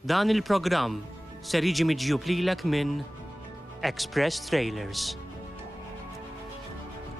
Dan il-programm ser jiġi miġjub lilek minn Express Trailers,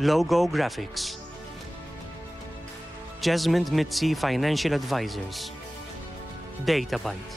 Logo Graphics, Jesmond Mizzi Financial Advisors, Databyte,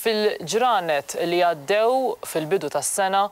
Fil-ġranet li għaddew fil-bidu tas-sena,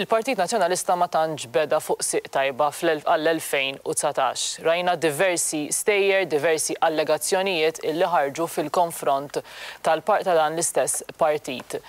il-Partit Nazzjonalista ma tantx beda fuq sieq tajba għall-2019. Rajna diversi stejjer, diversi allegazzjonijiet illi ħarġu fil-konfront ta' dan l-istess partit.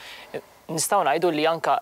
Nistgħu ngħidu li anke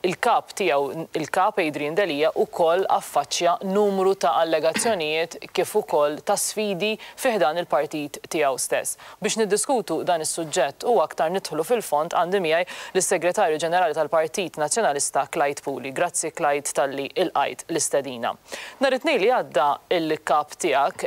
Il-Kap tiegħu, il-Kap Adrian Delia, ukoll affaċċja numru ta' allegazzjonijiet kif ukoll ta' sfidi fi ħdan il-partit tiegħu stess. Biex niddiskutu dan is-suġġett u aktar nidħlu fil-fond għandi miegħi lis-Segretarju Ġenerali tal-Partit Nazzjonalista Clyde Puli. Grazzi Clyde talli ilqajt l-istedina. Nhar it-Tnejn li għadda il-Kap tiegħek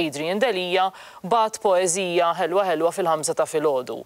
Adrian Delia Bagħat poeżija ħelwa ħelwa fil-ħamsa ta' filgħodu.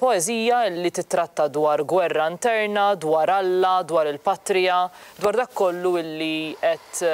Poeżija li tittratta dwar gwerra interna, dwar Alla, dwar il-patrija, dwar dak kollu li qed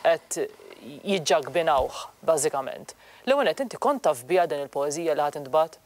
qed jiġġagbinawh bażikament. L-ewwel nett, inti kont taf biha din il-poeżija li ħa tintbagħat?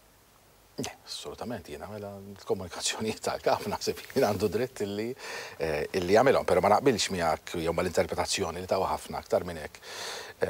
Assolutament, jiena mela l-komunikazzjonijiet tal-Kap naħseb jien għandu dritt illi illi jagħmilhom, però ma naqbilx miegħek jew mal-interpretazzjoni li taw ħafna aktar minn hekk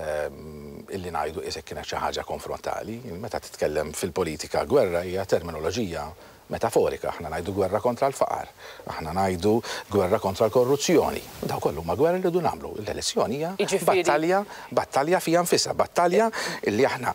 illi ngħidu qies hekk kienet xi ħaġa konfrontali. Meta titkellem fil-politika gwerra hija terminoloġija metaforika, aħna ngħidu gwerra kontra l-faqar. Aħna ngħidu gwerra kontra l-korruzzjoni. Dawn kollha huma gwerri li rridu nagħmlu. L-elezzjoni hija battalja, battalja fiha nfisha, battalja li aħna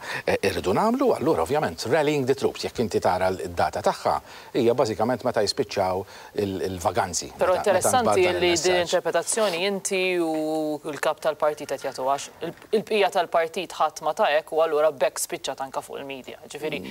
rridu nagħmlu u allura ovvjament rallying the troops, jekk inti tara d-data tagħha, hija bażikament meta jispiċċaw il-vaganzi. Però interessanti li din l-interpretazzjoni inti u l-Kap tal-Partit qed jagħtu għax il-bqija tal-Partit ħadd ma ta hekk u allura b'hekk spiċċat anke fuq il-media. Ġifieri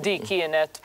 dik kienet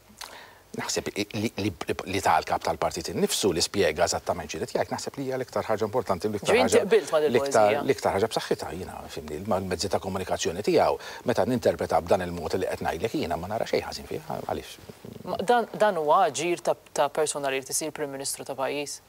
Naħseb li ta l-Kap tal-Partit innifsu li spjega eżattament x'iried jgħid. Naħseb li hija l-iktar ħaġa importanti u l-iktar ħaġa. Ġifieri inti qbilt ma' dil-poeżija? L-iktar ħaġa b'saħħitha jiena, fhimni, mal-mezzi ta' komunikazzjoni tiegħu. Meta ninterpretha b'dan il-mod li qed ngħidlek jiena ma nara xejn ħażin fih. Għaliex? Dan huwa aġir ta' persuna li jrid isir Prim Ministru ta' pajjiż?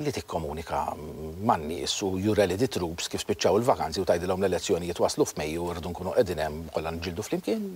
Li tikkomunika man-nies u you rally the troops kif spiċċaw il-vakanzi u tgħidilhom l-elezzjonijiet waslu f'Mejju u rridu nkunu qegħdin hemm kollha niġġieldu flimkien?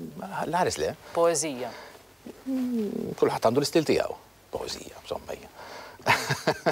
Ħares le. Poeżija. Kulħadd għandu l-istil tiegħu. Poeżija, insomma hija.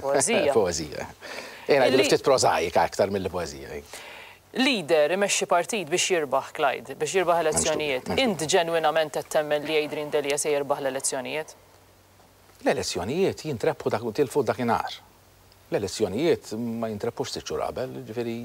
Poeżija. Poeżija. Ejja ngħidu ftit prożaika aktar milli poeżija. Leader imexxi partit biex jirbaħ, Clyde, biex jirbaħ elezzjonijiet. Int ġenwinament qed temmen li Adrian Delia se jirbaħ l-elezzjonijiet? L-elezzjonijiet jintrebħu dak tilfu dakinhar. l-elezzjonijiet ma jintrebħux sitt xhur qabel, jiġifieri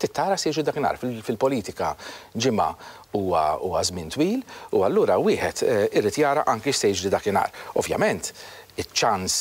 trid tara x'jiġri dakinhar. Fil-politika ġimgħa huwa żmien twil u allura wieħed irid jara anki x'se jiġri dakinhar. Ovvjament, iċ-ċans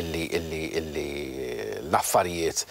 illi l-affarijiet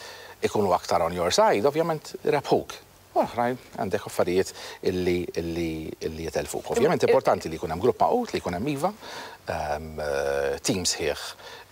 ikunu aktar on your side ovvjament rebħuk. U oħrajn għandek affarijiet illi illi illi jitellfuh. Ovvjament importanti li jkun hemm grupp magħqud, li jkun hemm iva, tim sħiħ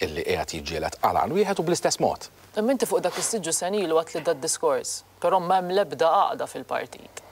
illi qiegħed jiġġieled għal għan wieħed u bl-istess mod. Imma inti fuq dak is-siġġu sen ilu għedtli dad-diskors, però m'hemm l-ebda għaqda fil-partit.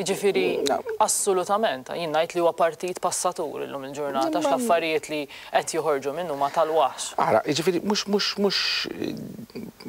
Jiġifieri assolutament, jien ngħid li huwa partit passatur illum il-ġurnata għax l-affarijiet li Qed joħorġu minn huma tal-waħx. Ara, jiġifieri mhux, mhux, mhux,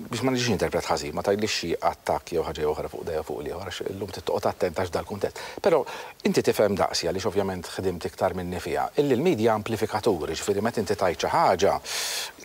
biex ma niġix ninterpret ħażin, ma tgħidlix xi attakk jew ħaġa jew oħra fuq da jew fuq l-ieħor għax illum trid toqgħod attent għax dal-kuntest. Però inti tifhem daqsi għaliex ovvjament ħdimt iktar minni fiha, illi l-media amplifikatur, jiġifieri meta inti tgħid xi ħaġa,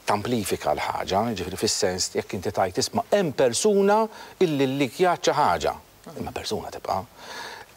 tamplifika l-ħaġa, jiġifieri fis-sens jekk inti tgħid isma' hemm persuna illi llikjat xi ħaġa, imma persuna tibqa'.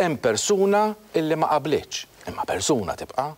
Hemm persuna illi ma qablitx, imma persuna tibqa'.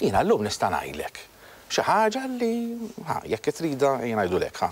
Jiena llum nista' ngħidlek xi ħaġa li, ha, jekk tridha, ejja ngħidu lek, ha,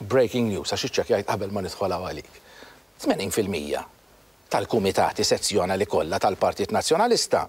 breaking news, għax iċċekkjajt qabel ma nidħol hawn għalik, 80 fil-mija tal-kumitati sezzjonali kollha tal-Partit Nazzjonalista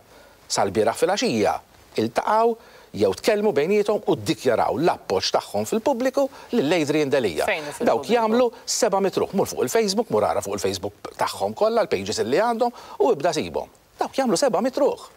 sal-bieraħ filgħaxija iltaqgħu jew tkellmu bejniethom u ddikjaraw l-appoġġ tagħhom fil-pubbliku lil Adrian Delia. Dawk jagħmlu seba' mitruħ. Mur fuq il-Facebook, mur ara fuq il-Facebook tagħhom kollha, l-pages li għandhom u ibda sibhom. Dawk jagħmlu seba' mitt ruħ.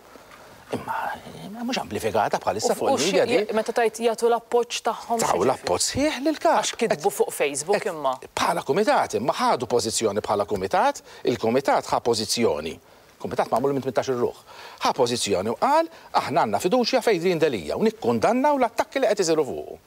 Imma mhux amplifikata bħalissa fuq il-media di. Meta tgħid jagħtu l-appoġġ tagħhom. Taw l-appoġġ sħiħ lill-Kap. Għax kitbu fuq Facebook imma. Bħala kumitat, imma ħadu pożizzjoni bħala kumitat, il-kumitat ħa pożizzjoni. Kumitat magħmul minn tmintax-il ruħ. Ħa pożizzjoni u qal aħna għandna fiduċja f'Adrian Delia u nikkundannaw l-attakki li qed isiru fuqu.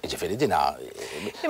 Jiġifieri din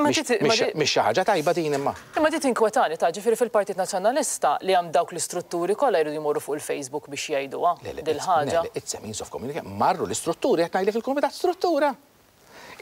mhix xi ħaġa tajba din imma. Imma din tinkwetani ta' jiġifieri fil-Partit Nazzjonalista li hemm dawk l-istrutturi kollha jridu jmorru fuq il-Facebook biex jgħiduha dil-ħaġa. It's a means of communication. Marru l-istrutturi qed ngħidlek il-Kumitat struttura.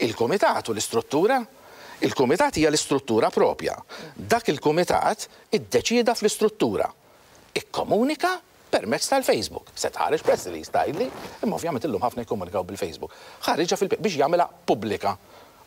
Il-Kumitat hu l-istruttura. Il-Kumitat hija l-istruttura proprja. Dak il-Kumitat iddeċieda fl-istruttura. Ikkomunika Permezz tal-Facebook. Se tħareġ press release tgħidli, imma ovvjament illum ħafna jikkomunikaw bil-Facebook. Ħariġha fil biex jagħmilha pubblika.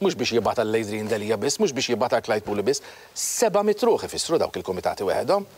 Mhux biex jibgħatha lil Adrian Delia biss, mhux biex jibgħatha għal Clyde Puli biss. Seba' mitt ruħ ifissru dawk il-kumitati weħedhom.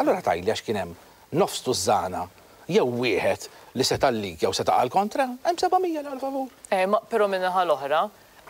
Allura tgħidli għax kien hemm nofs tużżana jew wieħed li seta' l-lik jew seta' għall-kontra, hemm seba' mija li għall-favur. Eh, ma però min-naħa l-oħra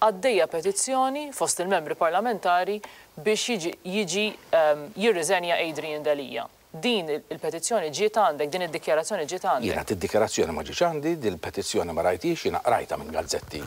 għaddejja petizzjoni fost il-membri parlamentari biex jiġi, jiġi, ehm, jirriżenja Adrian Delia. Din il-petizzjoni ġiet għandek, din id-dikjarazzjoni ġiet għandek? Jiena dik id-dikjarazzjoni ma ġietx għandi, din il-petizzjoni ma rajthiex, jiena qrajtha minn gazzetti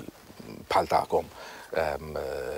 bħal tagħkom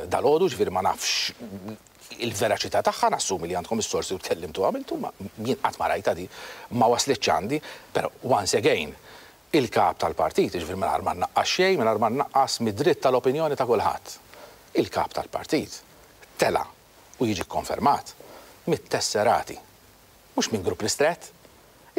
dalgħodu, ġifieri ma nafx il-veraċità tagħha, nassumi li għandkom is-sorsi u tkellimtu għam intom, ma jien qatt ma rajtha din, ma waslitx għandi, però once again, il-Kap tal-Partit, jiġifieri mingħajr ma nnaqqas xejn, mingħajr ma nnaqqas mid-dritt tal-opinjoni ta' kulħadd, il-Kap tal-Partit tela' u jiġi kkonfermat mit-tesserati, mhux minn grupp ristrett.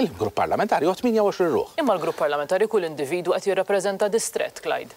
Il-grupp parlamentari hu 28 ruħ. Imma l-grupp parlamentari kull individwu qed jirrappreżenta distrett, Clyde.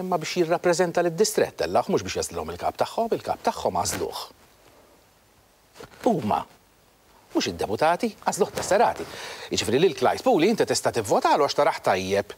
Imma biex jirrappreżenta lid-distrett, tellgħuh mhux biex jagħżlilhom il-kap tagħhom, il-kap tagħhom għażluh huma. Mhux id-deputati, għażluh t-tesserati. Jiġifieri lil Clyde Puli inti tista' tivvotalu għax taraħ tajjeb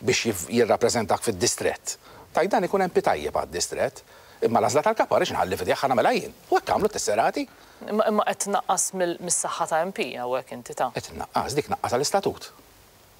biex jirrappreżentak fid-distrett. Tajt dan ikun MP tajjeb għad-distrett. Imma l-għażla tal-Kap ma rridx inħalli f'idejh, ħa nagħmilha jien. U hekk għamlu t-tesserati. Imma qed tnaqqas mis-saħħa ta' MP hawnhekk inti ta'. Qed innaqqas? Dik naqqasha l-istatut.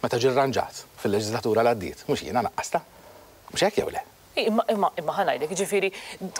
meta ġie rranġat fil-leġiżlatura li għaddiet, mhux jiena naqqastha. Mhux hekk jew le? Imma, imma, imma ħa ngħidlek, jiġifieri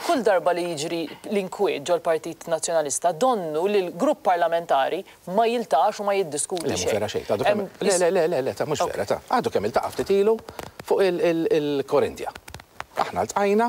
kull darba li jiġri l-inkwiet ġol-Partit Nazzjonalista donnu li l-grupp parlamentari ma jiltaqax u ma jiddiskuti xejn. Le, mhu vera xejn. Għadu kemm, le, le, le, le, le, ta' mhux vera, ta'. Għadu kemm iltaqa' ftit ilu fuq il-Korinthia. Aħna ltqajna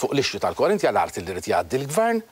fuq l-issue tal-Korinthia, l-art li jrid jgħaddi l-Gvern,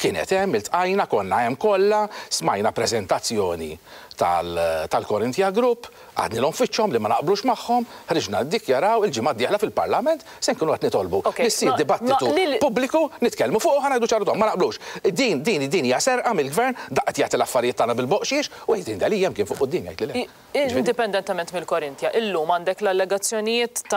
Kienet hemm, iltqajna, konna hemm kollha, smajna preżentazzjoni tal-Corinthia Group, għadnilhom f'wiċċhom li ma naqblux magħhom, ħriġna niddikjaraw, il-ġimgħa d-dieħla fil-Parlament se nkunu qed nitolbu li ssir dibattitu pubbliku, nitkellmu fuqu, ħa ngħidu ċaru tond, ma naqblux. Din hija serqa mill-Gvern, daqqa qed jagħti l-affarijiet tagħna bil-boqxiex u jgħidilna li hemm kien fuq quddiem jgħid li le. Indipendentement mill-Korinthia, illum għandek l-allegazzjonijiet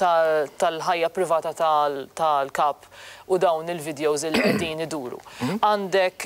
tal-ħajja privata tal-Kap u dawn il-videos li qegħdin iduru. Għandek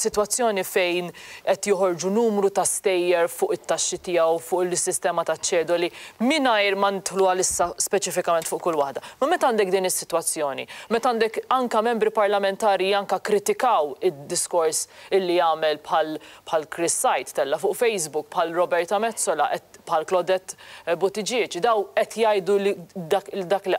sitwazzjoni fejn qed joħorġu numru ta' stejjer fuq it-taxxi tiegħu, fuq is-sistema taċ-ċedoli, mingħajr ma nidħlu għalissa speċifikament fuq kull waħda. Imma meta għandek din is-sitwazzjoni, meta għandek anke membri parlamentari li anke kkritikaw id-diskors li għamel bħal bħal Chris Said tella' fuq Facebook, bħal Roberta Metsola, bħal Claudette Buttigieg, daw qed jgħidu li dak li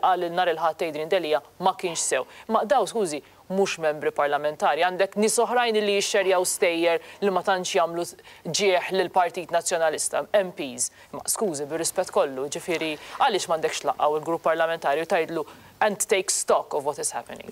qal nhar il-Ħadd Adrian Delia ma kienx sew. Imma daw, skużi, mhux membri parlamentari, għandek nies oħrajn li jixxerjaw stejjer li ma tantx jagħmlu ġieħ lill-Partit Nazzjonalista, MPs. Imma skużi, bir-rispett kollu, jiġifieri għaliex m'għandekx tlaqqa' il-Grupp Parlamentari u tgħidlu and take stock of what is happening?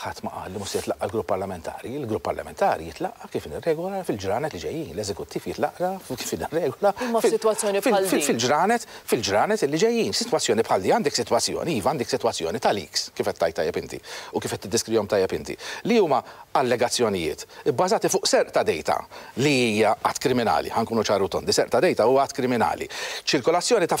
Ħadd ma qal li mhux se jitlaqqa' l-Grupp Parlamentari. Il-Grupp Parlamentari jitlaqqa' kif inhi r-regola fil-ġranet li ġejjin. L-Eżekuttiv jitlaqqa' kif inhi r-regola fil-ġranet fil-ġranet li ġejjin. Sitwazzjoni bħal din, għandek sitwazzjoni, iva għandek sitwazzjoni ta' leaks, kif qed tgħid tajjeb inti u kif qed tiddeskrihom tajjeb inti, li huma allegazzjonijiet ibbażati fuq serq ta' dejta li hija att kriminali, ħa nkunu ċari u tondi, serq ta' dejta huwa att kriminali. Ċirkolazzjoni ta'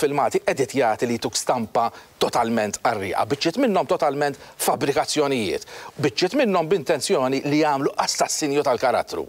filmati editjati li jtuk stampa totalment qarrieqa, biċċiet minnhom totalment fabbrikazzjonijiet, biċċiet minnhom b'intenzjoni li jagħmlu assassinju tal-karattru.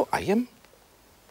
U qajjem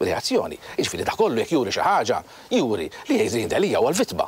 reazzjoni. Jiġifieri dak kollu jekk juri xi ħaġa, juri li Adrian Delia huwa l-vittma.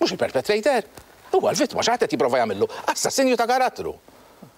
Mhux il-perpetrator. Huwa l-vittma, xi ħadd qed jipprova jagħmillu assassinju ta' karattru.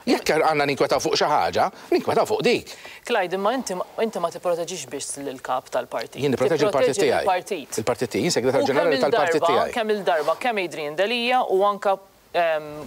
Jekk għandna ninkwetaw fuq xi ħaġa, ninkwetaw fuq dik. Clyde, imma inti, inti ma tipproteġix biss lill-kap tal-partit. Jien nipproteġi l-partit tiegħi. Tipproteġi lill-partit. Il-partit tiegħi. Jien Segretarju Ġenerali tal-partit tiegħi. U kemm il-darba, kemm il-darba, kemm Adrian Delia u anke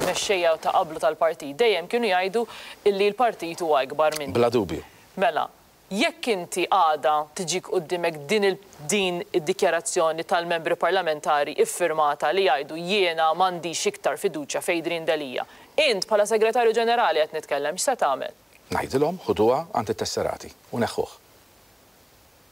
mexxejja ta' qablu tal-partit dejjem kienu jgħidu illi l-partit huwa ikbar minni. Bla dubju. Mela, Jekk inti għada tiġik quddiemek din il din id-dikjarazzjoni tal-Membri Parlamentari iffirmata li jgħidu jiena m'għandix iktar fiduċja f'Adrian Delia, int bħala Segretarju Ġenerali qed nitkellem, x'se tagħmel? Ngħidilhom ħuduha għand it-tesserati u neħħuh.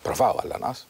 Provaw għallanqas.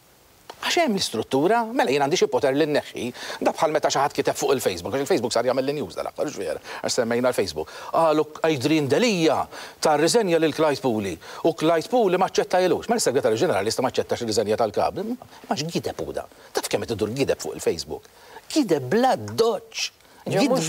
Għax hemm l-istruttura? Mela jien għandi xi poter li nneħħi? Da bħal meta xi ħadd kiteb fuq il-Facebook, għax il-Facebook sar jagħmel li news dal-aħħar, hux vera? Għax semmejna l-Facebook. Qal Adrian Delia ta rriżenja lil Clyde Puli u Clyde Puli ma aċċettailux. Mela s-Segretarju Ġenerali jista' ma jaċċettax ir-riżenja tal-Kap? Imma x'gideb hu da? Taf kemm qed idur gideb fuq il-Facebook? Gideb bl-addoċċ! Gidba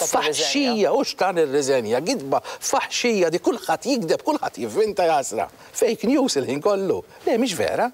faħxija, hux ta' nirriżenja, gidba faħxija di kulħadd jigdeb, kulħadd jivvinta jahasra. Fake news il-ħin kollu. Le mhix vera.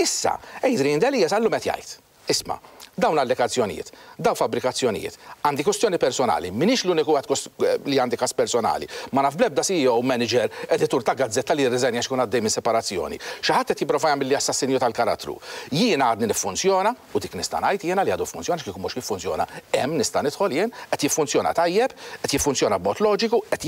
Issa, Adrian Delia sal-lum qed jgħid, isma', dawn allegazzjonijiet, dawn fabbrikazzjonijiet, għandi kustjoni personali, m'iniex l-uniku wieħed li għandi każ personali, ma naf bl-ebda CEO, manager, editur ta' gazzetta li jirriżenja għax ikun għaddej minn separazzjoni. Xi ħadd qed jipprova jagħmilli assassinju tal-karattru. Jiena għadni niffunzjona. u dik nista' ngħid jiena li għadu f'funzjoni għax kieku mhux kif funzjona hemm nista' nidħol jien, qed jiffunzjona tajjeb, qed jiffunzjona b'mod loġiku, qed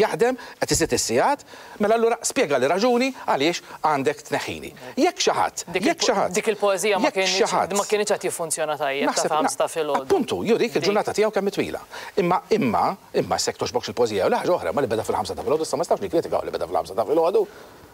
jaħdem, qed iżid is-sigħat, mela allura spjegali raġuni għaliex għandek tneħħini. Jekk xi ħadd, jekk xi ħadd, Dik il-poeżija ma jekk xi kienitx ħadd. ma kienitx qed jiffunzjona tajjeb ta' Naħseb, f'Ħamsa ta' filgħodu. appuntu, jurik il-ġurnata tiegħu kemm hi twila. Imma, imma, imma jekk togħġbokx il-poeżija jew le ħaġa oħra, imma li beda fil-ħamsa ta' filgħodu issa ma nistax nikkritikaw li beda fil-ħamsa ta' filgħodu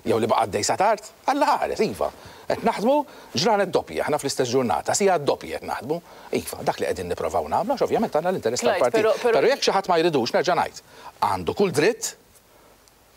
jew li baqa' għaddej sa tard. Alla ħares, iva. Qed naħdmu ġranet doppji, aħna fl-istess ġurnata, sigħat doppji qed naħdmu. Iva, dak li qegħdin nipprovaw nagħmlu, għax ovvjament għandna l-interess tal-partit. Però jekk xi ħadd ma jridux, nerġa' ngħid, għandu kull dritt,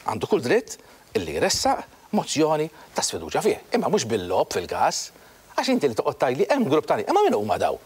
għandu kull dritt illi jressaq mozzjoni ta' sfiduċja fih. Imma mhux bil-logħob fil-gass. Għax inti li toqgħod tgħidli hemm grupp ta' nies, imma min huma dawn?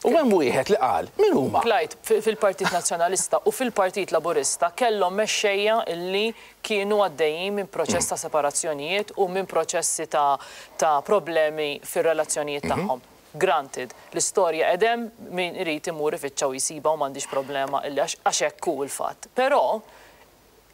U hemm wieħed li qal, min huma? Clyde, fil-Partit Nazzjonalista u fil-Partit Laburista kellhom mexxejja li kienu għaddejjin minn proċess ta' separazzjonijiet u minn proċessi ta' ta' problemi fir-relazzjonijiet tagħhom. Granted, l-istorja qed hemm, min irid imur ifittxha u jsibha u m'għandix problema illi għax għax hekk hu l-fatt. Però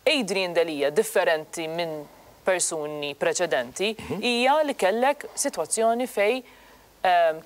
Adrian Delia differenti minn persuni preċedenti hija li kellek sitwazzjoni fejn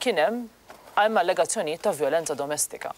kien hemm hemm allegazzjonijiet ta' vjolenza domestika.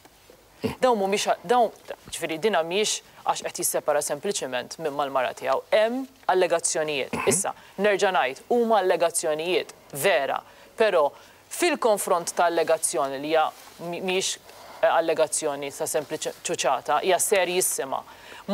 Dawn mhumiex dawn ġifieri dinha mhijiex għax qed jissepara sempliċement minn mal-mara tiegħu. Hemm allegazzjonijiet. Issa, nerġa' ngħid, huma allegazzjonijiet, vera, però fil-konfront ta' allegazzjoni li hija mhijiex allegazzjoni ta' sempliċi ċuċata, hija serjissima,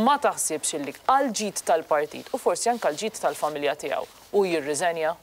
ma taħsibx illi għall-ġid tal-partit u forsi anke għall-ġid tal-familja tiegħu hu jirriżenja?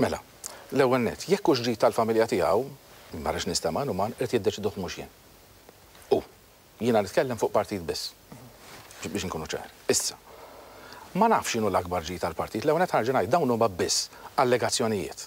Mela, L-ewwel nett, jekk hux ġid tal-familja tiegħu, ma rridx nistema' għan u m'għan, irid jiddeċiduh mhux jien. Hu. Jiena nitkellem fuq partit biss. Biex inkunu ċari. Issa. Ma nafx x'inhu l-akbar ġid tal-partit. L-ewwel nett ħa nerġa' ngħid, dawn huma biss allegazzjonijiet.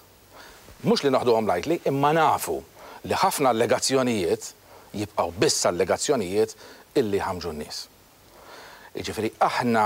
Mhux li noħduhom lightly, imma nafu li ħafna allegazzjonijiet jibqgħu biss allegazzjonijiet illi jħammġu n-nies. Jiġifieri aħna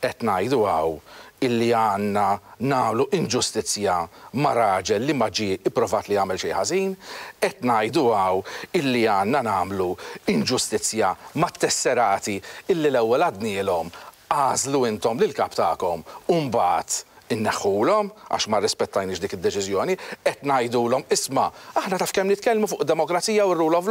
qed ngħidu hawn illi għandna nagħmlu inġustizzja ma' raġel li ma ġie ipprovat li jagħmel xejn ħażin, qed ngħidu hawn illi għandna nagħmlu inġustizzja mat-tesserati illi l-ewwel għadnielhom għażlu intom lill-kap tagħkom u mbagħad inneħħulhom għax ma rrispettajniex dik id-deċiżjoni, qed ngħidulhom isma' aħna taf kemm nitkellmu fuq id-demokrazija u r-rule of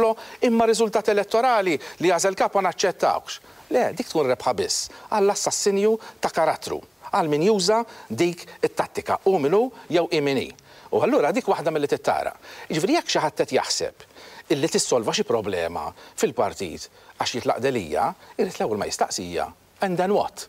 law imma r-riżultat elettorali li jagħżel kap ma naċċettawhx. Le, dik tkun rebħa biss għall-assassinju ta' karattru, għal min juża dik it-tattika, hu min hu jew hi min hi. U allura dik waħda milli tittara. Jiġifieri jekk xi ħadd qed jaħseb illi tissolva xi problema fil-partit għax jitlaq Delia, irid l-ewwel ma jistaqsija, and then what?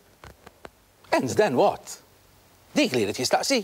And then what? Dik li jrid jistaqsi.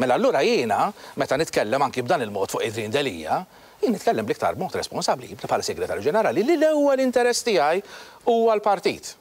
Mela allura jiena meta nitkellem anki b'dan il-mod fuq Adrian Delia, jien nitkellem bl-iktar mod responsabbli bħala Segretarju Ġenerali li l-ewwel interess tiegħi huwa l-partit.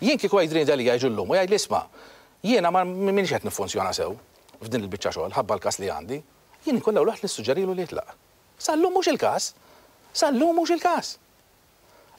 Jien kieku Adrian Delia jiġi llum u jgħidli isma' jiena ma m'iniex qed niffunzjona sew f'din il-biċċa xogħol ħabba l-każ li għandi, jien inkun l-ewwel waħd nissuġġerilu li jitlaq. Sal-lum mhux il-każ. Sal-lum mhux il-każ.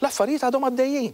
L-affarijiet għadhom għaddejjin.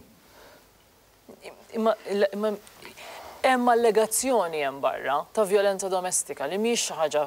Imma hemm allegazzjoni hemm barra ta' vjolenza domestika li mhijiex xi ħaġa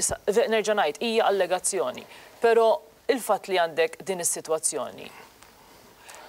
issa nerġa' ngħid hija allegazzjoni, però il-fatt li għandek din is-sitwazzjoni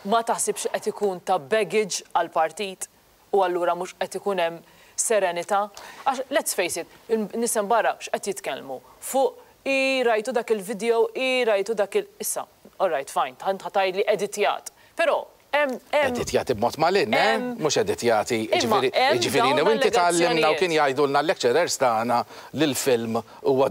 ma taħsibx qed ikun ta' baggage għall-partit? u allura mhux qed ikun hemm serenità? Għax let's face it, in-nies hemm barra x'qed jitkellmu? Fuq ii rajtu dak il-video, ii rajtu dak il-, issa, all right fine, tant ħa tgħidli editjat, però hemm, hemm. Editjat b'mod malinn, eh? Mhux editjati, jiġifieri, jiġifieri li inti tgħallimna u kien jgħidulna l-lecturers tagħna li l-film huwa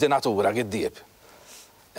dinatura giddieb.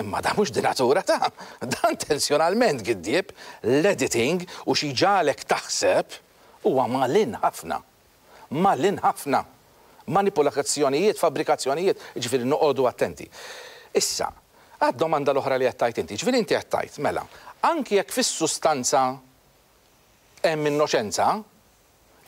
Imma dan mhux dinatura ta', dan tensjonalment giddieb, l-editing u xi jġagħlek taħseb, huwa magħlin ħafna. Magħlin ħafna. Manipulakazzjonijiet, fabbrikazzjonijiet, jiġifieri noqogħdu attenti. Issa, għad-domanda l-oħra li qed tgħid inti, jiġifieri inti qed tgħid, mela, anki jekk fis-sustanza hemm innoċenza,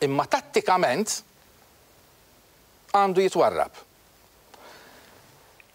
imma tattikament għandu jitwarrab.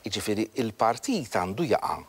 Jiġifieri l-partit għandu jaqa'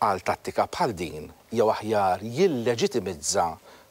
għal tattika bħal din jew aħjar jilleġitimizza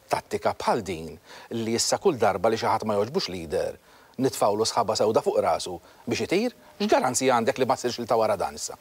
tattika bħal din li issa kull darba li xi ħadd ma jogħġbux leader nitfgħulu sħaba sewda fuq rasu biex itir? X'garanzija għandek li ma ssirx lil Tawaradan issa?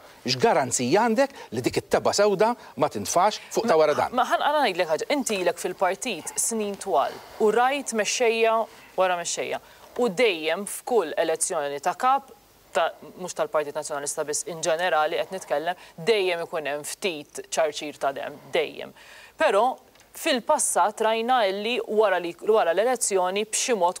X'garanzija għandek li dik it-tebgħa sewda ma tintfax fuq Tawaradan? Ma ħa ngħidlek ħaġa, inti ilek fil-partit snin twal u rajt mexxejja wara mexxejja u dejjem f'kull elezzjoni ta' kap ta', mhux tal-Partit Nazzjonalista biss, in ġenerali qed nitkellem, dejjem ikun hemm ftit ċarċir ta' demm, dejjem. Però fil-passat rajna li wara li wara l-elezzjoni b'xi mod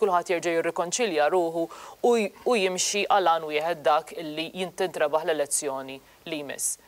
kulħadd jerġa' jirrikonċilja ruħu u u jimxi għal għan wieħed dak li jint tintrebaħ l-elezzjoni li jmiss.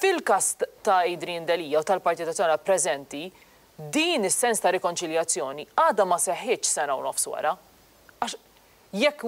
Fil-każ ta' Adrian Delia u tal-Partit Nazzjonal preżenti, din is-sens ta' rikonċiljazzjoni għadha ma seħħitx sena u nofs wara. Għax jekk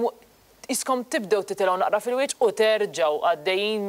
Tqiskom tibdew titilgħu naqra fil-wiċċ u terġgħu għaddejjin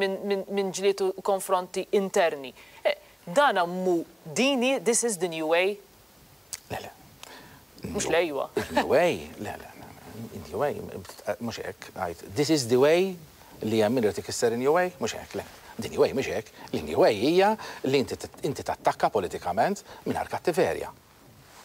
minn ġlied u konfronti interni. Dan mhu, din hi, this is the new way? Le, le. Mhux le, iwa. New way? Le, le, le, le. New way? Mhux hekk, għid, this is the way li hemm min irid ikisser in-new way? Mhux hekk, le. The new way mhix hekk. Li new way hija li inti tattakka politikament mingħajr kattiverja.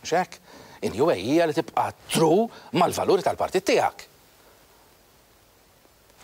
Mhux hekk? Anyway, hija li tibqa' true mal-valuri tal-partit tiegħek.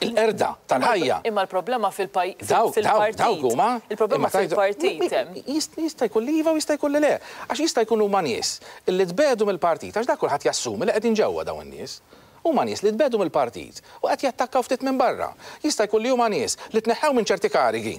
Il-qerda tal-ħajja. Imma l-problema fil-partit. Dawk, dawk, dawk huma. Il-problema fil-partit hemm. Jista' jkun li iva u jista' jkun li le. Għax jista' jkun huma nies li tbegħdu mill-partit, għax dak kulħadd jassumi li qegħdin ġewwa dawn in-nies. Huma nies li tbegħdu mill-partit u qed jattakkaw ftit minn barra. Jista' jkun li huma nies li tneħħew minn ċerti karigi.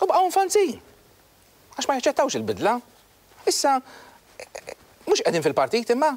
U bqgħu infanzi. Għax ma jaċċettawx il-bidla. Issa, mhux qegħdin fil-partit imma.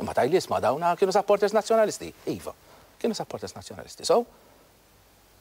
Imma ta' Ilie sma' dawn kienu supporters Nazzjonalisti. Iva. Kienu supporters Nazzjonalisti. So?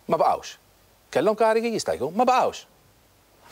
Ma baqgħux. Kellhom karigi? Jista' jkun. Ma baqgħux.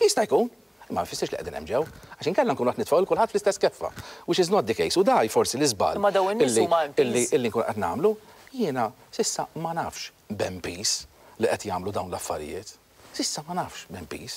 Jista' jkun. Imma ma jfissirx li qegħdin hemm ġew. Għax inkella nkunu qed nitfgħu lil kulħadd fl-istess keffa. Which is not the case. U da hi forsi l-iżball. Imma dawn in-nies huma MPs. Illi nkunu qed nagħmlu. Jiena s'issa ma nafx b'MPs li qed jagħmlu dawn l-affarijiet. S'issa ma nafx b'MPs.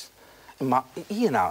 Imma jiena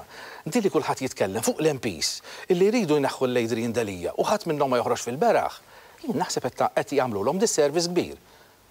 nti li kulħadd jitkellem fuq l-MPs illi jridu jneħħu lil Adrian Delia u ħadd minnhom ma joħroġx fil-beraħ, jien naħseb qed qed jagħmlulhom disservice kbir.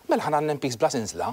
Mela aħna għandna MPs bla sinżla.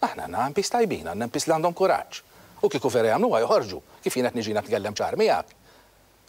Aħna għandna MPs tajbin, għandna MPs li għandhom kuraġġ. U kieku vera jagħmluha joħorġu, kif jien qed niġi jiena nitkellem ċar miegħek.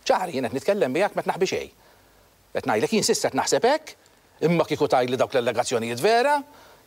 Ċar, jien qed nitkellem miegħek ma qed naħbi xejn. Qed ngħidlek jien s'issa qed naħseb hekk, imma kieku tgħidli dawk l-allegazzjonijiet vera,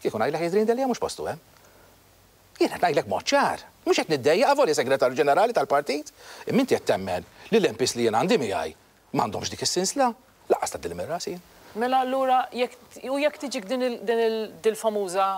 kieku ngħidlek Adrian Delia mhux postu hemm. Jien qed ngħidlek b'mod ċar. Mhux qed niddejjaq avolja Segretarju Ġenerali tal-Partit, imma inti qed temmen li l-MPs li jien għandi miegħi m'għandhomx dik is-sinsla? Lanqas tgħaddilha minn rasi jien. Mela allura jekk, u jekk tiġik din il, din il, din il-famuża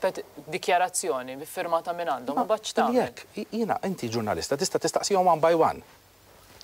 pet, dikjarazzjoni ffirmata minn għandhom, imbagħad x'tagħmel? Jekk, jiena, inti ġurnalista tista' tistaqsihom one by one.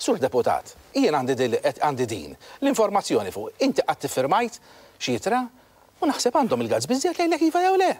Sur Deputat, jien għandi din li qed għandi din l-informazzjoni fuq. Inti qatt iffirmajt xi ittra? U naħseb għandhom il-guts biżżejjed jgħidlek iva jew le.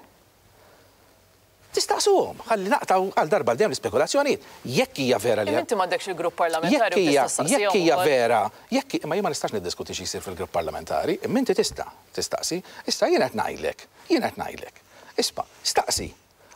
Tistaqsuhom, ħalli naqtgħu għal darba għal dejjem l-ispekulazzjonijiet. Jekk hija vera li hemm. Imma inti m'għandekx il-grupp parlamentari u tista' ssaqsihom ukoll. Jekk hija vera, jekk, imma jien ma nistax niddiskuti xi jsir fil-grupp parlamentari, imma inti tista' tistaqsi. Issa jien qed ngħidlek, jien qed ngħidlek. Isma', staqsi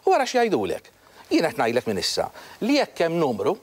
u ara x'jgħidulek. Jien qed ngħidlek minn issa li jekk hemm numru,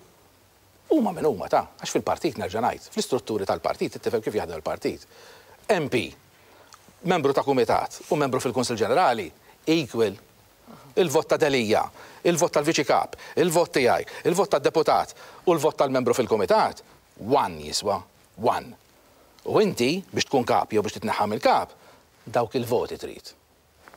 Huma min huma ta', għax fil-partit, nerġa' ngħid, fl-istrutturi tal-partit, trid tifhem kif jaħdem il-partit, MP, membru ta' kumitat u membru fil-Kunsill Ġenerali, equal. Il-vot ta' Delia, il-vot tal-Viċi Kap, il-vot tiegħi, il-vot tad-deputat u l-vot tal-membru fil-kumitat, one jiswa, one. U inti, biex tkun kap jew biex titneħħa mill-kap, dawk il-voti trid.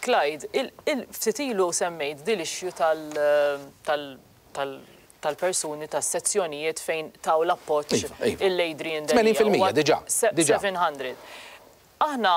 Clyde, ftit ilu semmejt din l-issue tal-persuni tas-sezzjonijiet fejn taw l-appoġġ lill-Adrian Delia. 80% diġà. 700. Aħna,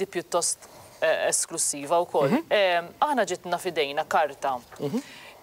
din pjuttost esklussiva wkoll, aħna ġietna f'idejna karta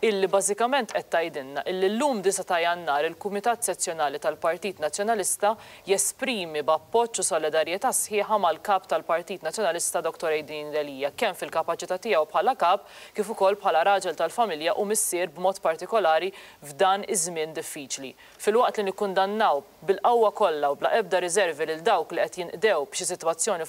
illi bażikament qed tgħidilna illi llum 9 ta' Jannar il-Kumitat Sezzjonali tal-Partit Nazzjonalista jesprimi b'appoġġ u solidarjetà sħiħa mal-Kap tal-Partit Nazzjonalista Dottor Adrian Delia, kemm fil-kapaċità tiegħu bħala Kap, kif ukoll bħala raġel tal-familja u missier b'mod partikolari f'dan iż-żmien diffiċli. Filwaqt li nikkundannaw bil-qawwa kollha u bla ebda riżervi lil dawk li qed jinqdew b'xi sitwazzjoni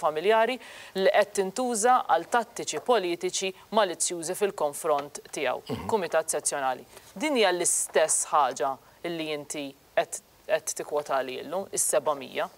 familjari li qed tintuża għal tattiċi politiċi malizzjużi fil-konfront tiegħu, Kumitat Sezzjonali. Din hija l-istess ħaġa li inti Qed qed tikkwota lilu, is-seba' mija.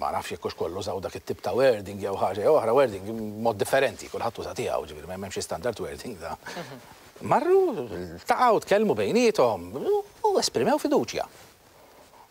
Ma nafx jekk hux kollha użaw dak it-tip ta' wording jew ħaġa jew oħra, wording b'mod differenti, kulħadd uża tiegħu, ġifieri m'hemm xi standard wording ta'. Marru, ltaqgħu, tkellmu bejniethom u esprimew fiduċja.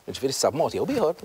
Jiġifieri issa b'mod jew b'ieħor.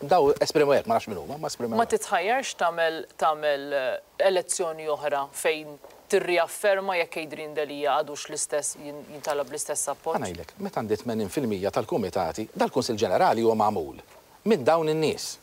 Daw esprimew hekk, ma nafx min huma, imma esprimew hekk. Ma titħajjarx tagħmel tagħmel elezzjoni oħra fejn tirriafferma jekk Adrian Delia għadux l-istess jintalab l-istess appoġġ? Ħa ngħidlek, meta għandi tmenin fil-mija tal-kumitati, dal-Kunsill Ġenerali huwa magħmul minn dawn in-nies.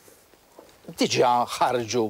Diġà ħarġu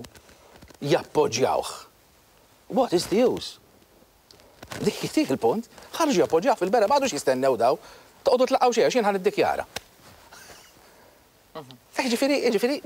jappoġġjawh. What is the use? Dik il-punt, ħarġu jappoġġjawh fil-bera ma qagħdux jistennew daw, toqogħdu tlaqgħu xejn għax jien ħa niddikjara. Jiġifieri, jiġifieri,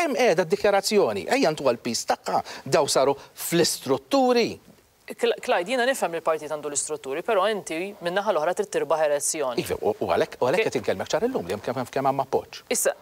hemm qiegħda d-dikjarazzjoni, ejja ntuha l-piż tagħha, daw saru fl-istrutturi. Clyde, jiena nifhem li l-partit għandu l-istrutturi, però inti, min-naħa l-oħra, trid tirbaħ elezzjoni. Iva, u għalhekk qed inkellmek ċar illum li hemm kemm hemm appoġġ. Issa,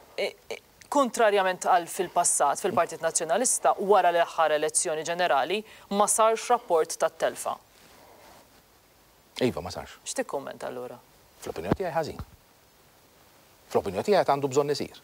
Kuntrarjament għal fil-passat, fil-Partit Nazzjonalista, wara l-aħħar elezzjoni ġenerali, ma sarx rapport tat-telfa. Iva, ma sarx. X'tikkummenta allura? Fl-opinjoni tiegħi ħażin. Fl-opinjoni tiegħi għad għandu bżonn isir.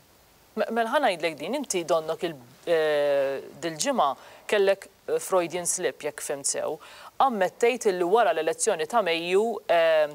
Mela ħa ngħidlek din, inti donnok dil-ġimgħa kellek Freudian slip, jekk fhimt sew. Ammettejt illi wara l-elezzjoni ta' Mejju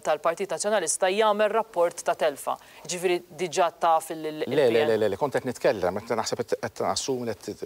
tal-Partit Nazzjonalista jagħmel rapport ta' telfa. Jiġifieri diġà taf illi l-PN. Le, le, kont qed nitkellem, naħseb qed tassumi li qed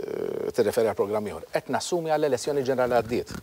tirreferi għal programm ieħor. Qed nassumi għall-elezzjoni ġenerali li għaddiet.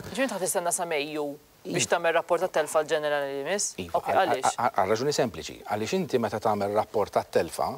Jiġifieri inti ħa tistenna sa Mejju biex tagħmel rapport ta' telfa għall-ġenerali li jmiss? Iva. Okej, għaliex? Għal raġuni sempliċi. Għaliex inti meta tagħmel rapport ta' telfa,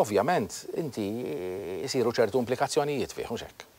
ovvjament inti jsiru ċertu implikazzjonijiet fih, mhux hekk?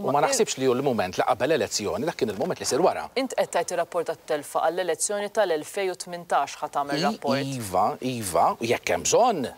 U ma naħsibx li hu l-mument la qabel elezzjoni, dak kien il-mument li jsir wara. Int qed tgħid ir-rapport tat-telfa għall-elezzjoni tal-2018 ħa tagħmel rapport? Iva, iva, u jekk hemm bżonn,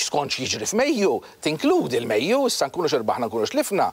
skont x'jiġri f'Mejju, tinkludi l-Mejju, issa nkunux irbaħna nkunux tlifna,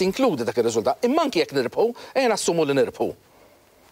tinkludi dak ir-riżultat. Imma anki jekk nirbħu, ejja nassumu li nirbħu.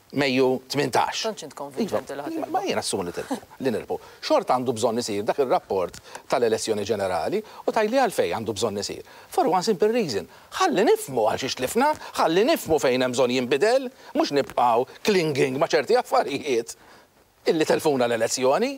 Mejju 18. Tantx int konvinċenti li ħa tirbħu. Ma jien assumi li nirbħu. Xorta għandu bżonn isir dak ir-rapport tal-elezzjoni ġenerali u tgħidli għalfejn għandu bżonn isir. For one simple reason, ħalli nifhmu għal xiex tlifna, ħalli nifhmu fejn hemm bżonn jinbidel, mhux nibqgħu clinging ma' ċerti affarijiet. illi telfuna l-elezzjoni,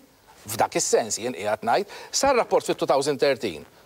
f'dak is-sens jien qiegħed ngħid, sar rapport fit-2013.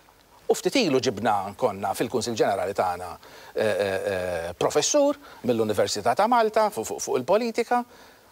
U ftit ilu ġibna konna fil-Kunsill Ġenerali tagħna professur mill-Università ta' Malta fuq il-politika,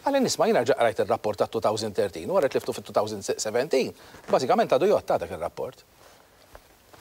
qalli nisma' jiena rġa' qrajt ir-rapport tat-2013 u wara tliftu fit-2017, bażikament għadu jgħodd dak ir-rapport.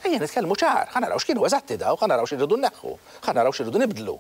Ejja nitkellmu ċar, ħa naraw x'kienu eżatti dawk, ħa naraw x'irridu nneħħu, ħa naraw x'irridu nibdlu.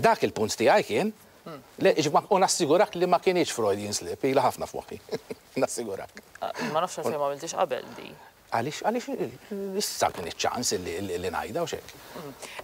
Dak il-punt tiegħi kien, u nassigurak li ma kinitx Freudian slip, ilha ħafna f'moħħi. Nassigurak. Ma nafx għalfejn ma għamiltiex qabel di. Għaliex, għaliex issa kien iċ-ċans li ngħidha u x'hekk.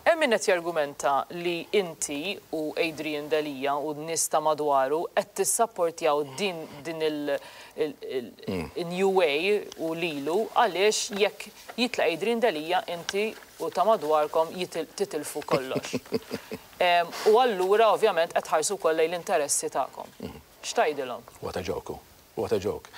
Hemm min qed jargumenta li inti u Adrian Delia u n-nies ta' madwaru qed tissapportjaw din il-new way u lilu għaliex jekk Jitlaq Adrian Delia inti u ta' madwarkom titilfu kollox. U allura ovvjament qed tħarsu wkoll lejn l-interessi tagħkom. X'tgħidilhom? What a joke hu. What a joke.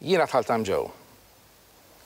Jiena dħalt hemm ġew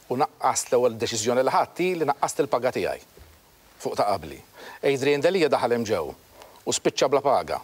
u naqqast l-ewwel deċiżjoni li ħadt hi li naqqast il-paga tiegħi fuq ta' qabli. Adrian Delia daħal hemm ġew u spiċċa bla paga.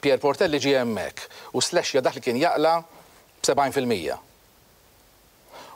Pierre Portelli ġie hemmhekk u slexja dak li kien jaqla' b' 70 fil-mija.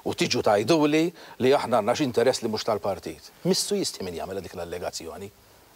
u tiġu tgħiduli li aħna għandna xi interess li mhux tal-partit. Missu jistħi min jagħmilha dik l-allegazzjoni.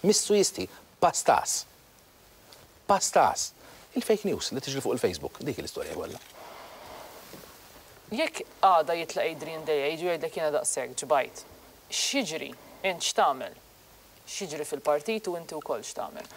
Missu jistħi. Pastas. Pastas. Il-fake news li tiġri fuq il-Facebook. Dik hi l-istorja kollha. Jekk għada jitlaq Adrian Deage u jgħidlek jiena daqshekk ġbajt. X'jiġri? Int x'tagħmel? X'jiġri fil-partit u inti wkoll x'tagħmel?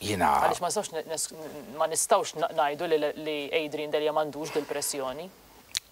jiena. Għaliex ma nistgħux ma nistgħux ngħidu li Adrian Delia m'għandux dil-pressjoni?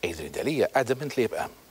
Adrian Delia adamant li jibqa' hemm.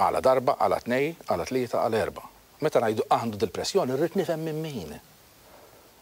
Għala darba, għala tnejn, għala tlieta, għala erbgħa. Meta ngħidu għandu dil-pressjoni rrid nifhem minn min.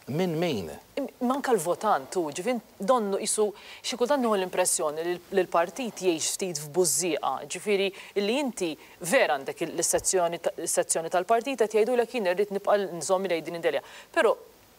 Minn min? Imma anke l-votant hu, ġifieri donnu qisu xi kultant nieħu l-impressjoni li l-partit jgħix ftit f'bużżieqa, ġifieri li inti Vera għandek l-sezzjoni is-sezzjoni tal-partit qed jgħidulek jien irrid nibqa' nżomm il-Għid Din Delia. Però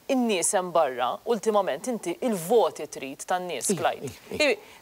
n-nies hemm barra ultimament inti l-voti trid tan-nies Clyde.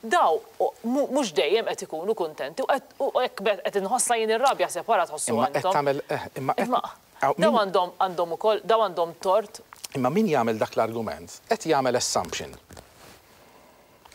Daw mhux dejjem qed ikunu kuntenti u hekk qed inħossha jien ir-rabja aħseb wara tħossuha intom. Imma qed tagħmel eh imma Daw għandhom għandhom ukoll daw għandhom tort. Imma min jagħmel dak l-argument qed jagħmel assumption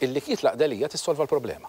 illi jekk jitlaq Delia tissolva l-problema.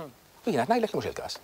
U jiena qed ngħidlek li mhux il-każ.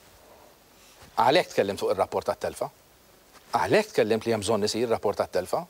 Għalhekk tkellimt fuq ir-rapport tat-telfa. Għalhekk tkellimt li hemm bżonn isir rapport tat-telfa.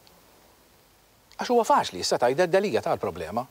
Għax huwa faċli issa tgħid għedda lija ta' l-problema.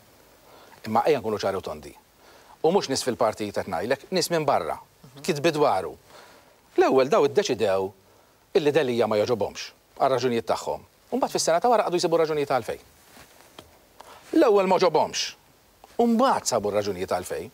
Imma ejja nkunu ċari u tondi. U mhux nies fil-partit qed ngħidlek, nies minn barra, kitbi dwaru. L-ewwel dawn iddeċidew illi Delia ma jogħġobhomx, għar-raġunijiet tagħhom. U mbagħad fis-sena ta' wara qagħdu jsibu raġunijiet għalfejn. L-ewwel m'għoġobhomx. U mbagħad sabu r-raġunijiet għalfejn.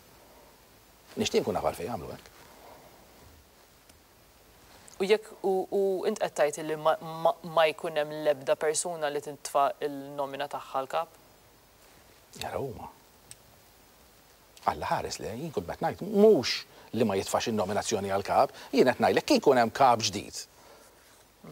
Nixtieq nkun naf għalfejn għamlu hekk. U jekk u int qed tgħid li ma jkun hemm l-ebda persuna li tintfa' l-nomina tagħha l-kap? Jaraw huma. Alla ħares le, jien kull ma qed ngħid mhux li ma jitfax in-nominazzjoni għall-kap, jien qed ngħidlek kieku hemm kap ġdid.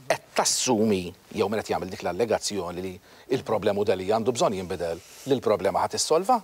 qed tassumi, jew min qed jagħmel dik l-allegazzjoni li l-problema hu Delia għandu bżonn jinbidel, li l-problema ħa tissolva?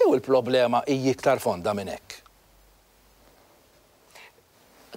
Jew il-problema hi iktar fonda minn hekk?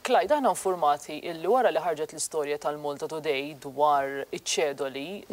Clyde, aħna nfurmati illi wara li ħarġet l-istorja tal-Malta Today dwar iċ-ċedoli,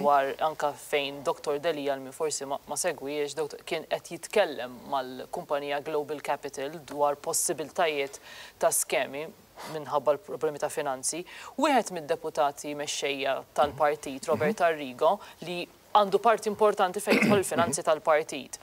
dwar anke fejn Dottor Delia għal min forsi ma segwiex, kien qed jitkellem mal-kumpanija Global Capital dwar possibiltajiet ta' skemi, minħabba l-problemi ta' finanzi, wieħed mid-deputati mexxejja tal-partit, Robert Arrigo, li għandu parti importanti fejn jidħol il-finanzi tal-partit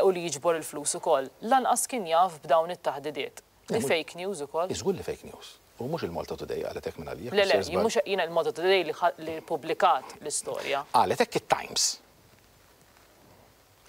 u li jiġbor il-flus ukoll, lanqas kien jaf b'dawn it-taħdidiet. Li fake news ukoll? Żgur li fake news. U mhux il-Malta Today qalet hekk minn għalija. Le, le, mhux jiena il-Malta Today li ppubblikat l-istorja. Qalet hekk it-Times,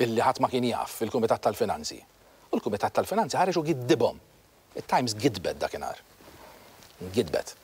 illi ħadd ma kien jaf fil-Kumitat tal-Finanzi. U l-Kumitat tal-Finanzi ħareġ u giddibhom. It-Times gidbet dakinhar. Gidbet.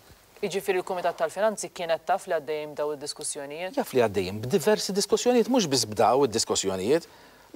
Jiġifieri l-Kumitat tal-Finanzi kien qed taf li għaddejjin b'daw id-diskussjonijiet? Jaf li għaddejjin b'diversi diskussjonijiet, mhux biss b'daw id-diskussjonijiet.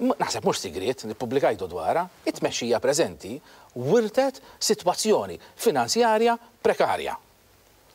Naħseb mhux sigriet li ppubblikajtu dwarha. It-tmexxija preżenti wirtet sitwazzjoni finanzjarja prekarja.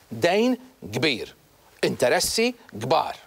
Dejn kbir. Interessi kbar.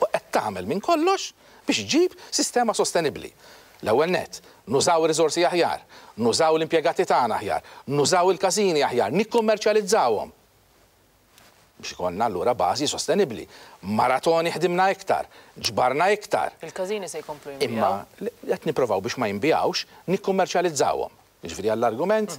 u qed tagħmel minn kollox biex iġġib sistema sostenibbli. L-ewwel nett, nużaw ir-riżorsi aħjar, nużaw l-impjegati tagħna aħjar, nużaw il-każini aħjar, nikkummerċjalizzawhom biex ikollna allura bażi sostenibbli. Maratoni ħdimna iktar, ġbarna iktar. Il-każini se jkomplu jinbiegħu? Imma qed nipprovaw biex ma jinbiegħux, nikkummerċjalizzawhom. Jiġifieri għall-argument,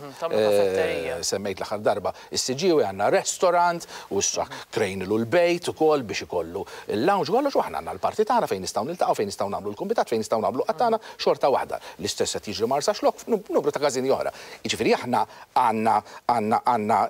semmejt l-aħħar darba, is-CGW għandna restorant u issa krejnilu l-bejt ukoll biex ikollu l-lounge u kollox u aħna għandna l-parti tagħna fejn nistgħu niltaqgħu, fejn nistgħu nagħmlu l-kumbitat, fejn nistgħu nagħmlu l-laqgħat tagħna xorta waħda. L-istess qed jiġri Marsaxlokk f'numru ta' każini oħra. Jiġifieri aħna għandna għandna għandna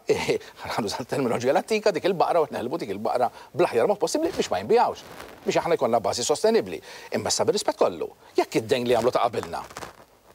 ħa nuża l-terminoloġija l-antika, dik il-baqra u qed neħlbu dik il-baqra bl-aħjar mod possibbli biex ma jinbigħux, biex aħna jkollna bażi sostenibbli. Imma issa bir-rispett kollu, jekk id-dejn li għamlu ta' qabilna,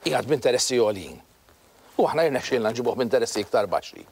Qiegħed b'interessi għoljin u aħna jirnexxielna nġibuh b'interessi iktar baxxi.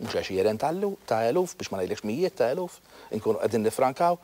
Mhux għexieren ta' eluf, biex ma ngħidlekx mijiet ta' eluf, inkunu qegħdin niffrankaw.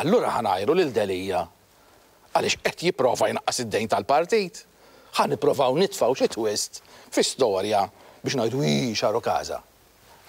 Allura ħa ngħajru lil Delia għaliex qed jipprova jnaqqas id-dejn tal-partit. Ħa nipprovaw nitfgħu xi twist fi storja biex ngħidu ii xaro casa.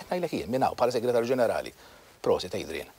Ngħidlek jien, minn hawn, bħala Segretarju Ġenerali. Prosit, Adrian.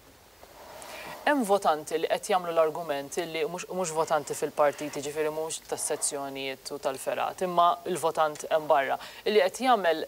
Hemm votanti li qed jagħmlu l-argument illi mhux, mhux votanti fil-partit, jiġifieri mhux tas-sezzjonijiet u tal-fergħat, imma l-votant hemm barra, illi qed jagħmel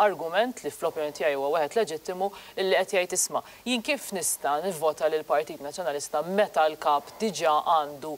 argument li fl-opinjoni tiegħi huwa wieħed leġittimu, illi qed jgħid isma', jien kif nista' nivvota lill-Partit Nazzjonalista meta l-Kap diġà għandu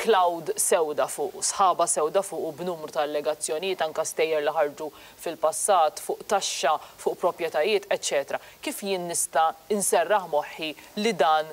cloud sewda fuqu, sħaba sewda fuqu b'numru ta' allegazzjonijiet, anke stejjer li ħarġu fil-passat fuq taxxa fuq proprjetajiet, eċċetera Kif jien nista' nserraħ moħħi li dan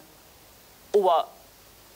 huwa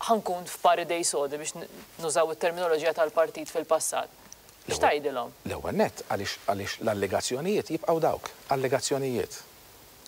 ħa nkun f'pari dei sodi biex nużaw it-terminoloġija tal-partit fil-passat? X'tgħidilhom? L-ewwel nett għaliex l-allegazzjonijiet jibqgħu dawk, allegazzjonijiet.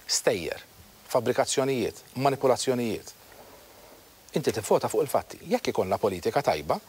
Stejjer, fabbrikazzjonijiet, manipulazzjonijiet. Inti tivvota fuq il-fatti. Jekk ikollna politika tajba,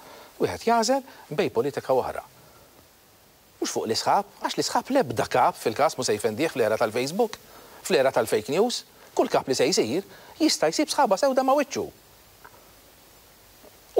wieħed jagħżel bejn politika u oħra. Mhux fuq l-isħab, għax l-isħab l-ebda kap fil-każ mhu se jfendih fl-era tal-Facebook, fl-era tal-fake news. Kull kap li se jsir, jista' jsib sħaba sewda ma' wiċċu.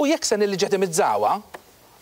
U jekk se nilliġetimizzawha,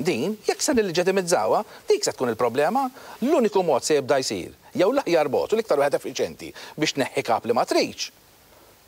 din, jekk se nilliġetimizzawha, dik se tkun il-problema. L-uniku mod se jibda jsir, jew l-aħjar mod u l-iktar wieħed effiċjenti biex tneħħi kap li ma tridx,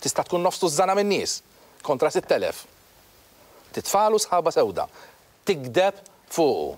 Tista' tkun nofs tużżana min-nies, kontra sitt elef. Titfalu sħaba sewda. Tigdeb fuqu.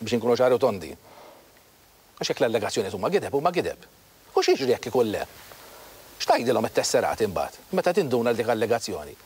Biex inkunu ċari u tondi. Għax jekk l-allegazzjonijiet huma gideb, huma gideb. U x'jiġri jekk ikun le? X'tgħidilhom it-tesserati imbagħad, meta tinduna li dik allegazzjoni?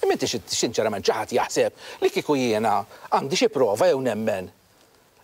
M'intix sinċerament xi ħadd jaħseb li kieku jiena għandi xi prova jew nemmen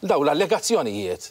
dawn l-allegazzjonijiet,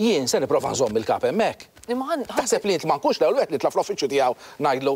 jien se nipprova nżomm il-kap hemmhekk. Taħseb li int ma nkunx l-ewwel wieħed nitla' fl-uffiċċju tiegħu ngħidlu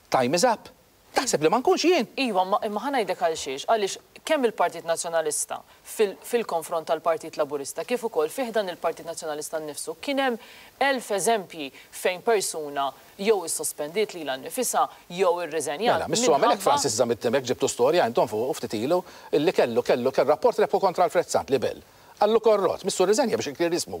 time is up? Taħseb li ma nkunx jien? Iva, imma ħa ngħidlek għalxiex, għaliex kemm il-Partit Nazzjonalista fil-konfront tal-Partit Laburista kif ukoll fi ħdan il-Partit Nazzjonalista nnifsu kien hemm elf eżempji fejn persuna jew issospendiet lilha nnifisha jew irriżenjat Mela, missu għamel hekk minħabba Francis Zammit Dimech ġibtu storja intom fuqu ftit ilu illi kellu kellu kell rapport rebħu kontra Alfred Sant, libell. Qallu korrott, missu rriżenja biex il-klierismu.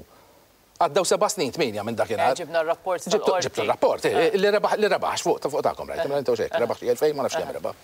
Għaddew seba' snin, tmienja minn Eh, dakinhar. ġibna r-rapport Ġibtu ġibtu tal-Qorti. r-rapport, eh, eh, li rebaħ li rebaħ x'fuq ta' fuq tagħkom rajt, imma intom x'hekk, rebaħ xi elfejn ma nafx kemm rebaħ.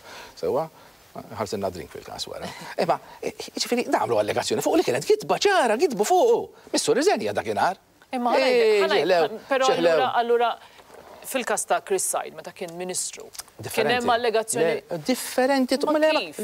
Sewwa? Ħarsilna drink fil-każ wara. Imma, jiġifieri, dawn għamlu allegazzjoni fuqu li kienet gidba ċara, gidbu fuqu. Missu rriżenja dakinhar. Imma ħa ngħidlek, ħa ngħidlek, però allura, allura fil-każ ta' Chris Said meta kien Ministru, kien hemm allegazzjoni. Differenti,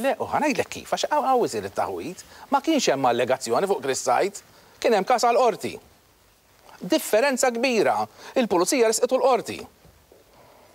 le, u ħa ngħidlek kif, għax hawn isir it-taħwid, ma kienx hemm allegazzjoni fuq Chris Said, kien hemm każ għall-Qorti. Differenza kbira, il-Pulizija resqitu l-Qorti.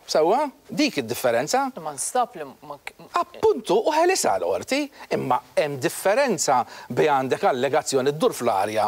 Sewwa? Dik id-differenza. Imma nstab li ma. Appuntu, u ħelisha l-Qorti. Imma hemm differenza bejn għandek allegazzjoni ddur fl-arja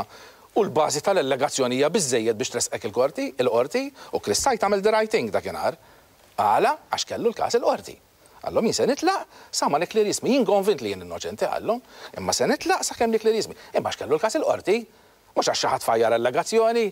u l-bażi tal-allegazzjoni hija biżżejjed biex tressqek il-Qorti, il-Qorti, u Chris Said għamel the right thing dakinhar. Għala? Għax kellu l-każ il-Qorti. Qallhom jien se nitlaq sa ma nikli riesmi. Jien konvint li jien innoċenti, qallhom, imma se nitlaq sakemm nikli riesmi. Imma għax kellu l-każ il-Qorti. Mhux għax xi ħadd fajjar allegazzjoni.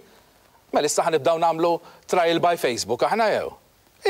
Mela issa ħa nibdew nagħmlu trial by Facebook aħna jew?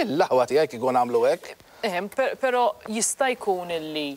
Il-laħwa tiegħi kieku nagħmlu hekk! Ehem, però jista' jkun li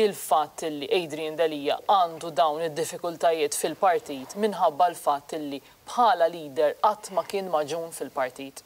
l-fatt li Adrian Delia għandu dawn id-diffikultajiet fil-partit minħabba l-fatt li bħala leader qatt ma kien magħġun fil-partit.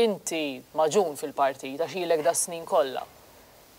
Inti magħġun fil-partit għax ilek das-snin kollha.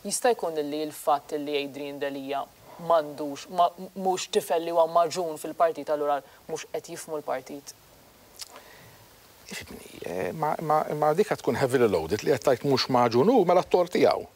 Jista' jkun illi il-fatt illi Adrian Delia m'għandux, ma, mhux tifel li huwa magħġun fil-partit allura mhux qed jifhmu l-partit? Ifhimni, imma, imma, imma dik qed tkun heavily loaded li qed tgħid mhux magħġun hu, mela t-tort tiegħu.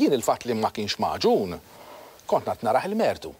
Jien il-fatt li ma kienx magħġun kont ngħad narah il-mertu.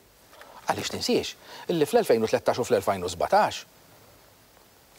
Għaliex tinsiex illi fl-2013 u fl-2017,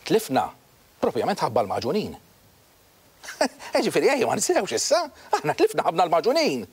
Tlifna, propjament ħabba l-magħġunin. Jiġifieri ejja ma ninsewx issa, aħna tlifna ħabna l-magħġunin!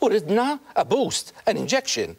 U ridna a boost, an injection.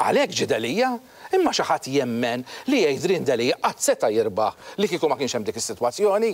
Għalhekk ġie Delia, imma xi ħadd jemmen li Adrian Delia qatt seta' jirbaħ li kieku ma kienx hemm dik is-sitwazzjoni?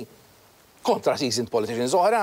Kontra seasoned politicians oħra?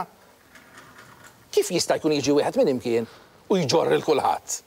Kif jista' jkun jiġi wieħed minn imkien u jġorr 'il kulħadd?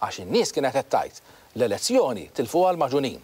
Għax in-nies kienet qed tgħid, L-elezzjoni tilfuha l-magħġunin.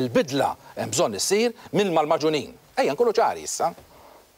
Il-bidla hemm bżonn issir minn mal-magħġunin. Ejja nkunu ċari issa.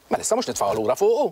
Ma nistgħu mhux nitfgħu lura fuqu.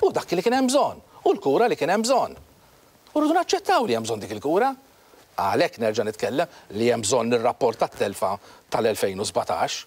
Hu dak li kien hemm bżonn. Hu l-kura li kien hemm bżonn. U rridu naċċettaw li hemm bżonn dik il-kura. Għalhekk nerġa' nitkellem li hemm bżonn ir-rapport tat-telfa tal-2017.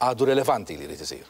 għadu relevanti li jrid isir.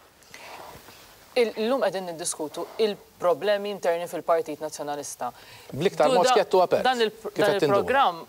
Illum qegħdin niddiskutu il-problemi interni fil-Partit Nazzjonalista. Bl-iktar mod skjett u apert. Dan il-programm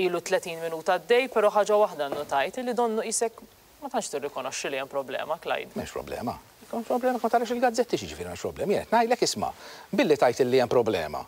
ilu 30 minuta għaddej, però ħaġa waħda nnutajt li donnu qisek ma tantx tirrikonoxxi li hemm problema, Clyde. M'hemmx problema. Jekk problema jekk ma tarax il-gazzetti x'jiġifieri m'hemmx problema. Jien qed ngħidlek isma', billi tgħid illi hemm problema,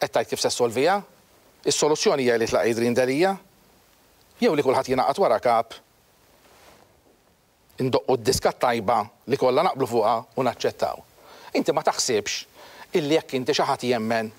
qed tgħid kif se ssolviha? Is-soluzzjoni hija li tlaq Adrian Delia? jew li kulħadd jingħaqad wara kap indoqqu d-diska t-tajba li kollha naqblu fuqha u naċċettaw. Inti ma taħsibx illi jekk inti xi ħadd jemmen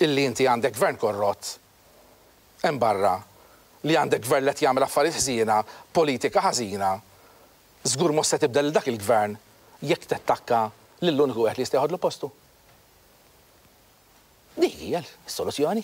illi inti għandek gvern korrott hemm barra, li għandek gvern li qed jagħmel affarijiet ħżiena, politika ħażina, żgur mhux se tibdel lil dak il-gvern jekk tattakka lill-uniku wieħed li jista' joħodlu postu? Dik hija s-soluzzjoni?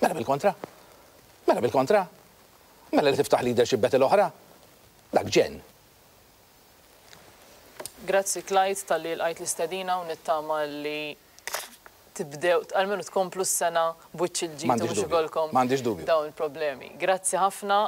Mela bil-kontra? Mela bil-kontra? Mela li tiftaħ leadership battle oħra? Dak ġenn. Grazzi Clyde talli lqajt l-istedina u nittama li tibdew, almenu tkomplu s-sena b'wiċċ il-ġid u mhux M'għandix dubju. ikollkom M'għandix dubju. dawn il-problemi. Grazzi ħafna,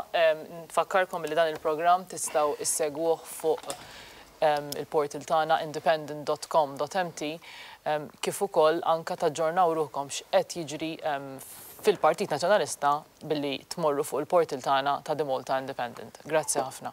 nfakkarkom li dan il-programm tistgħu issegwuh fuq il-portal tagħna independent dot com dot mt kif ukoll anke taġġornaw ruħkom x'qed jiġri fil-Partit Nazzjonalista billi tmorru fuq il-portal tagħna ta' The Malta Independent. Grazzi ħafna.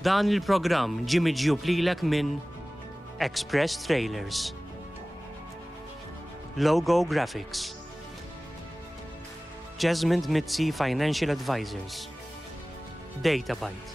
Dan il-programm ġie miġjub lilek minn Express Trailers, Logo Graphics, Jesmond Mizzi Financial Advisors, Databyte,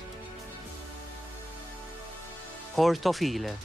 Hortofile,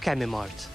Chemimart,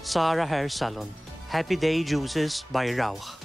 Sara Hair Salon, Happy Day Juices by Rauch.